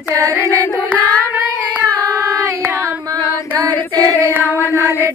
चरण माँ घर आवा नाले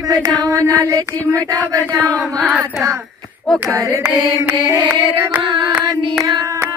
बजाओ नाले चिमटा बजाओ माता। ओ कर दे मेहरबानिया,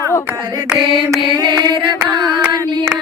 ओ कर दे मेहरबानिया।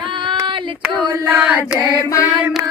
लाल चोला जय मामा,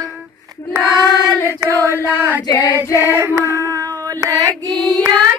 लाल चोला जय जय माँ। लगिया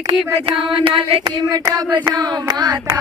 ढोलकी बजाओ, नाल चिमटा बजाओ माता।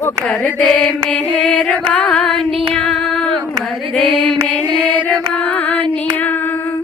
ओ कर दे मेहरबानिया, कर दे मेहरबानिया।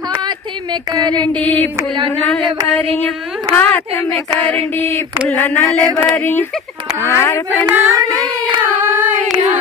हाथ में करंडी फूला नाल भरिया, हाथ में करंडी फूल नाल भरिया। हार बनाने आया,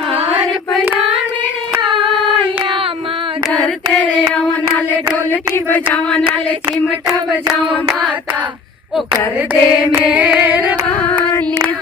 हार बनाने आया। माँ घर तेरे आओ, नाल ढोलकी बजाओ, नाल चिमटा बजाओ माता। ओ कर दे मेहरबानिया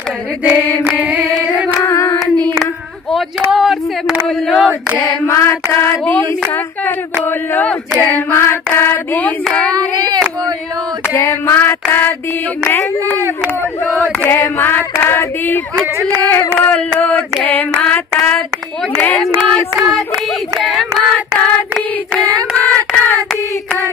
कर दे मेहरबानिया। ओ ज़ोर से बोलो जय माता दी कर बोलो जय माता दी सारे बोलो जय माता दी मैंने बोलो जय माता दी पिछले बोलो जय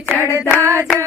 चढ़दा जा।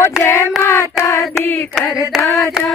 ओ जय माता दी करदा जा।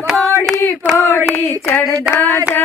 पौड़ी पौड़ी चढ़दा जा।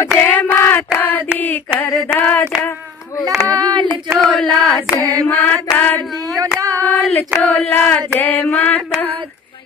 ओ जय माता दी करदा जा। लाल चोला जय माता दी। ओ लाल चोला जय माता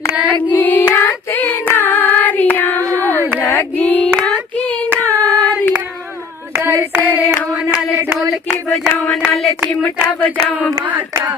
लगिया किनारियाँ लगिया किनारियाँ आवन नाले ढोलकी बजावन नाले चिमटा बजाओ माता।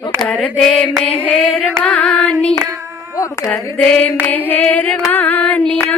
वो कर दे मेहरबानिया वो कर दे मेहरबानिया।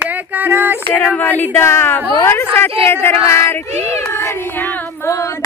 जय करो शर्म वाली दा बोल सचे दरबार की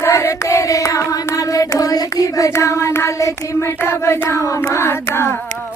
दर तेरे आवन नाले ढोलकी बजावन नाले चिमटा बजाओ माता।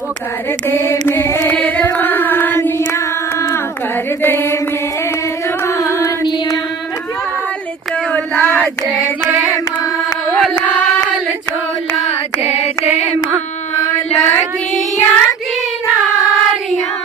वो कर दे मेहरबानिया। जय जय माँ, लाल चोला, जय जय माँ। लगिया किनारियाँ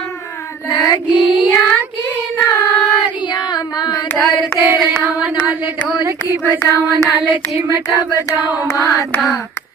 लगिया किनारियाँ मादर तेरे आवन नाल ढोलकी बजाओ, नाल चिमटा बजाओ माता।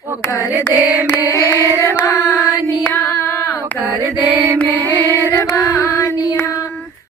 ओ कर दे मेहरबानिया